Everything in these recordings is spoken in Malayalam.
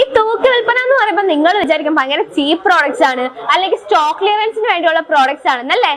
ഈ തൂക്കി വിൽപ്പന എന്ന് പറയുമ്പോൾ നിങ്ങൾ വിചാരിക്കും ഭയങ്കര ചീപ്പ് പ്രോഡക്ട്സ് ആണ് അല്ലെങ്കിൽ സ്റ്റോക്ക് ക്ലിയറൻസിന് വേണ്ടിയുള്ള പ്രോഡക്ട്സ് ആണെന്നല്ലേ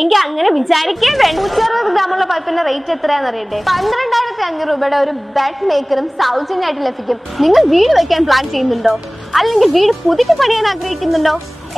എനിക്ക് അങ്ങനെ വിചാരിക്കേ വേണ്ട. നൂറ്റി അറുപത് ഗ്രാമുള്ള പൈപ്പിന്റെ റേറ്റ് എത്രയാന്ന് അറിയട്ടെ പന്ത്രണ്ടായിരത്തി അഞ്ഞൂറ് രൂപയുടെ ഒരു ബെഡ് മേക്കറും സൗജന്യമായിട്ട് ലഭിക്കും. നിങ്ങൾ വീട് വെക്കാൻ പ്ലാൻ ചെയ്യുന്നുണ്ടോ? അല്ലെങ്കിൽ വീട് പുതുക്കി പണിയാൻ ആഗ്രഹിക്കുന്നുണ്ടോ?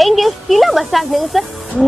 എങ്കിൽ കിലോ ബസാർ നിങ്ങൾക്ക്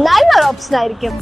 നല്ലൊരു ഓപ്ഷൻ ആയിരിക്കും.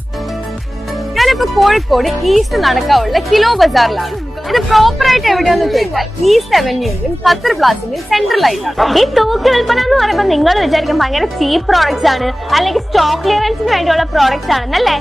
ഞാനിപ്പോ കോഴിക്കോട് ഈസ്റ്റ് നടക്കാവുള്ള കിലോ ബസാറിലാണ്. ഇത് പ്രോപ്പർ ആയിട്ട് എവിടെയാന്ന് ചോദിച്ചാൽ ഈസ്റ്റ് അവന്യൂവിലും ഖത്തർ പ്ലാസിലും സെൻട്രലായിട്ടാണ് ഈ തൂക്ക് വിൽപ്പന എന്ന് പറയുമ്പോൾ നിങ്ങൾ വിചാരിക്കും ഭയങ്കര ചീപ്പ് പ്രോഡക്ട്സ് ആണ് അല്ലെങ്കിൽ സ്റ്റോക്ക് ക്ലിയറൻസിന് വേണ്ടിയുള്ള പ്രോഡക്ട്സ് ആണെന്നല്ലേ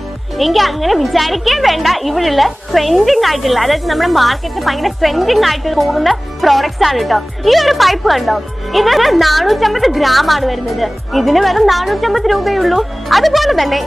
എങ്കിൽ അങ്ങനെ വിചാരിക്കേ വേണ്ട. ഇവിടെയുള്ള ട്രെൻഡിങ് ആയിട്ടുള്ള അതായത് നമ്മുടെ മാർക്കറ്റിൽ ഭയങ്കര ട്രെൻഡിങ് ആയിട്ട് പോകുന്ന പ്രോഡക്ട്സ് ആണ് കേട്ടോ ഈ ഒരു പൈപ്പ് കണ്ടോ? ഇത് നാനൂറ്റമ്പത് ഗ്രാം ആണ് വരുന്നത്. ഇതിന് വെറും നാനൂറ്റമ്പത് രൂപയുള്ളൂ അതുപോലെ തന്നെ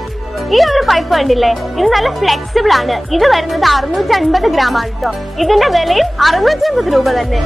ഈ പൈപ്പ് കണ്ടില്ലേ? ഇത് നല്ല ഫ്ലെക്സിബിൾ ആണ്. ഇത് വരുന്നത് അറുന്നൂറ്റി അൻപത് ഗ്രാം ആണ് കേട്ടോ ഇതിന്റെ വിലയും അറുന്നൂറ്റി അമ്പത് രൂപ തന്നെ.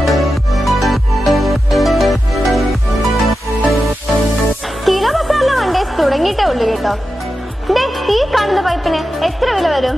കിലോ മസാല വണ്ടേസ് തുടങ്ങിയിട്ടേ ഉള്ളു കേട്ടോ. ഈ കാണുന്ന പൈപ്പിന് എത്ര വില വരും?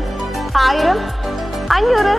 ആയിരം? അഞ്ഞൂറ്?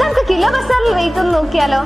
നമുക്ക് കിലോ ബസാറിൽ റേറ്റ് ഒന്ന് നോക്കിയാലോ.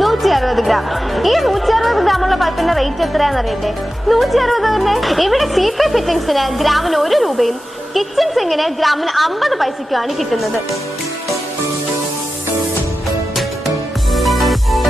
നൂറ്റി അറുപത് ഗ്രാം. ഈ നൂറ്റി അറുപത് ഗ്രാമുള്ള പൈപ്പിന്റെ റേറ്റ് എത്രയാണെന്ന് അറിയട്ടെ നൂറ്റി അറുപത് ഇവിടെ സി പി ഫിറ്റിംഗ്സിന് ഗ്രാമിന് ഒരു രൂപയും കിച്ചൺ സിങ്ങിന് ഗ്രാമിന് അമ്പത് പൈസയ്ക്കുമാണ് കിട്ടുന്നത്.